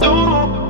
do.